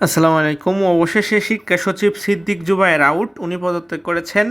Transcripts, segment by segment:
আসসালামু আলাইকুম। অবশেষে শিক্ষা সচিব সিদ্দিক জুবায়ের আউট উনি পদত্যাগ করেছেন।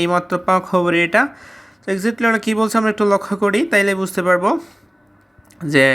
এইমাত্র পাওয়া খবর এটা। তো এক্সাক্টলি ওরা কী বলছে আমরা একটু লক্ষ্য করি, তাইলে বুঝতে পারব যে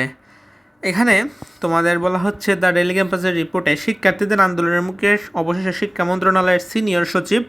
এখানে তোমাদের বলা হচ্ছে দ্য ডেলি ক্যাম্পাসের রিপোর্টে শিক্ষার্থীদের আন্দোলনের মুখে অবশেষে শিক্ষা মন্ত্রণালয়ের সিনিয়র সচিব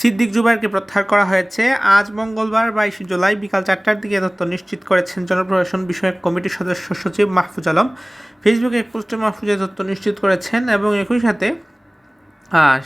সিদ্দিক জুবাইরকে প্রত্যাহার করা হয়েছে। আজ মঙ্গলবার বাইশে জুলাই বিকাল চারটার দিকে তথ্য নিশ্চিত করেছেন জনপ্রশাসন বিষয়ক কমিটির সদস্য সচিব মাহফুজ আলম। ফেসবুকে এক পোস্টে মাহফুজের তথ্য নিশ্চিত করেছেন এবং একই সাথে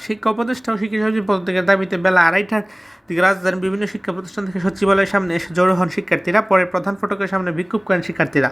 শিক্ষা উপদেষ্টা ও শিক্ষা সচিব পদত্যাগের দাবিতে বেলা আড়াইটার দিকে রাজধানীর বিভিন্ন শিক্ষা প্রতিষ্ঠান থেকে সচিবালয়ের সামনে এসে জড়ো হন শিক্ষার্থীরা। পরে প্রধান ফটকের সামনে বিক্ষোভ করেন শিক্ষার্থীরা।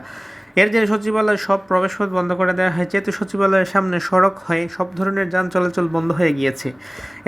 এর জেরে সচিবালয়ের সব প্রবেশপথ বন্ধ করে দেওয়া হয়েছে। এতে সচিবালয়ের সামনে সড়ক হয়ে সব ধরনের যান চলাচল বন্ধ হয়ে গিয়েছে।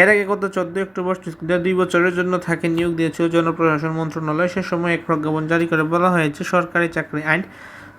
এর আগে গত চোদ্দই অক্টোবর দুই বছরের জন্য থাকে নিয়োগ দিয়েছিল জনপ্রশাসন মন্ত্রণালয়, সে সময় এক প্রজ্ঞাপন জারি করে বলা হয়েছে, সরকারি চাকরি আইন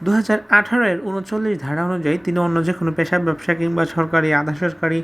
দু হাজার আঠারোর উনচল্লিশ ধারা অনুযায়ী তিনি অন্য যে কোনো পেশা, ব্যবসা কিংবা সরকারি, আধা সরকারি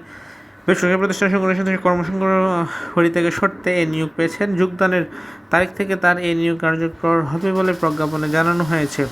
বেসরকারি প্রতিষ্ঠান সংগঠনের সাথে কর্মসংগ্রহী থেকে সরতে এ নিয়োগ পেয়েছেন। যোগদানের তারিখ থেকে তার এ নিয়োগ কার্যকর হবে বলে প্রজ্ঞাপনে জানানো হয়েছে।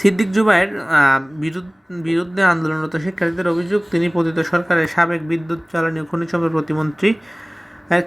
সিদ্দিক জুবাইয়ের বিরুদ্ধে আন্দোলনরত শিক্ষার্থীদের অভিযোগ, তিনি পতিত সরকারের সাবেক বিদ্যুৎ জ্বালানি ও খনিজ সম্পদ প্রতিমন্ত্রী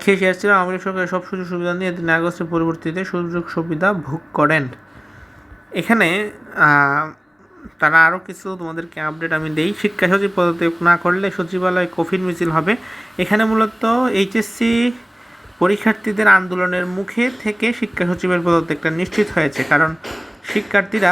খেয়ে ছিল আওয়ামী সরকারের সব সুযোগ সুবিধা নিয়ে তিনি আগস্টের পরবর্তীতে সুযোগ সুবিধা ভোগ করেন। এখানে তারা আরও কিছু তোমাদেরকে আপডেট আমি দেই। শিক্ষা সচিব পদত্যাগ না করলে সচিবালয় কফিন মিছিল হবে। এখানে মূলত এইচএসসি পরীক্ষার্থীদের আন্দোলনের মুখে থেকে শিক্ষা সচিবের পদত্যাগটা নিশ্চিত হয়েছে। কারণ শিক্ষার্থীরা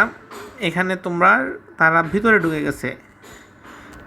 এখানে তোমরা, তারা ভিতরে ঢুকে গেছে।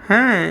হ্যাঁ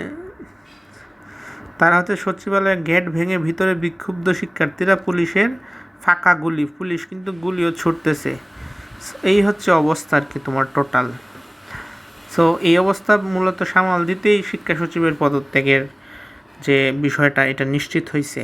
তারা হচ্ছে সচিবালয়ের গেট ভেঙে ভিতরে বিক্ষুব্ধ শিক্ষার্থীরা পুলিশের ফাঁকা গুলি, পুলিশ কিন্তু গুলিও ছুটতেছে। এই হচ্ছে অবস্থা আর কি তোমার টোটাল সো এই অবস্থা মূলত সামাল দিতেই শিক্ষা সচিবের পদত্যাগের যে বিষয়টা, এটা নিশ্চিত হয়েছে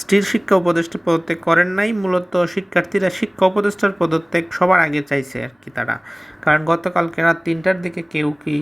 স্টিল শিক্ষা উপদেষ্টা পদত্যাগ করেন নাই, মূলত শিক্ষার্থীরা শিক্ষা উপদেষ্টার পদত্যাগ সবার আগে চাইছে আর কি তারা। কারণ গতকালকে রাত তিনটার দিকে কেউ কি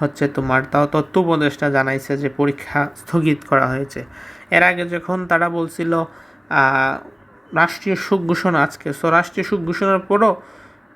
হচ্ছে তোমার তাও তত্ত্ব উপদেষ্টা জানাইছে যে পরীক্ষা স্থগিত করা হয়েছে। এর আগে যখন তারা বলছিল রাষ্ট্রীয় সুখ ঘোষণা আজকে সো রাষ্ট্রীয় সুখ ঘোষণার পরও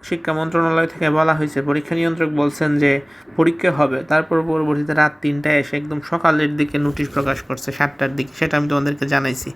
শিক্ষা মন্ত্রণালয় থেকে বলা হয়েছে, পরীক্ষা নিয়ন্ত্রক বলছেন যে পরীক্ষা হবে, তারপর পরবর্তীতে রাত তিনটায় এসে একদম সকালের দিকে নোটিশ প্রকাশ করছে, সাতটার দিকে, সেটা আমি তোমাদেরকে জানাইছি।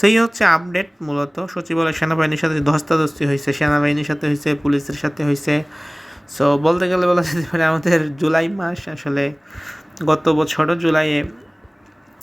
সেই হচ্ছে আপডেট মূলত। সচিবালয় সেনাবাহিনীর সাথে ধস্তাধস্তি হয়েছে, সেনাবাহিনীর সাথে হয়েছে, পুলিশের সাথে হয়েছে। সো বলতে গেলে বলা যেতে পারে আমাদের জুলাই মাস আসলে গত বছরও জুলাইয়ে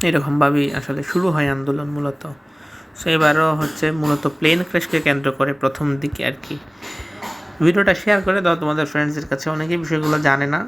এরকমভাবেই আসলে শুরু হয় আন্দোলন মূলত। সো এবারও হচ্ছে মূলত প্লেন ক্র্যাশকে কেন্দ্র করে প্রথম দিকে আর কি। ভিডিওটা শেয়ার করে দাও, তোমাদের ফ্রেন্ডসদের কাছে। অনেকেই বিষয়গুলো জানে না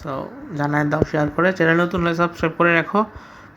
সো জানায় দাও শেয়ার করে। চ্যানেল নতুন হলে সাবস্ক্রাইব করে রাখো।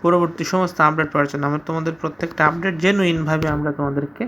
পরবর্তী সমস্ত আপডেট পাওয়ার জন্য আমরা তোমাদের প্রত্যেকটা আপডেট জেনুইনভাবে আমরা তোমাদেরকে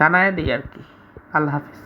জানায় দিই আর কি। আল্লাহ হাফিজ।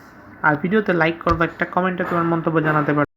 আর ভিডিওতে লাইক করবা, একটা কমেন্টে তোমার মন্তব্য জানাতে পারো।